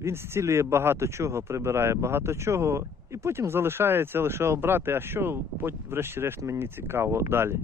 Він зцілює багато чого, прибирає багато чого, і потім залишається лише обрати, а що, врешті-решт, мені цікаво далі.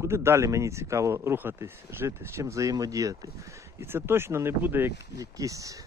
Куди далі мені цікаво рухатись, жити, з чим взаємодіяти. І це точно не буде як, якісь,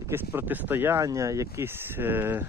якесь протистояння, якийсь е,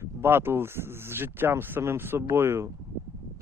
батл з, з життям, з самим собою.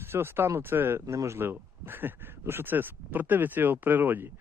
З цього стану це неможливо. Тому що це противиться його природі.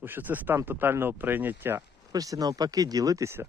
Тому що це стан тотального прийняття. Хочеться навпаки ділитися.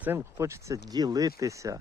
Цим хочеться ділитися,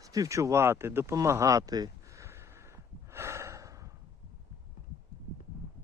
співчувати, допомагати.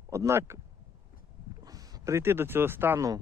Однак прийти до цього стану,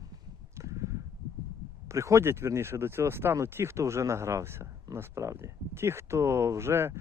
приходять верніше до цього стану ті, хто вже награвся, насправді. Ті, хто вже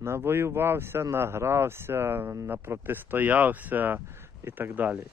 навоювався, награвся, напротистоявся і так далі.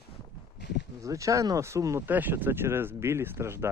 Звичайно, сумно те, що це через білі страждання.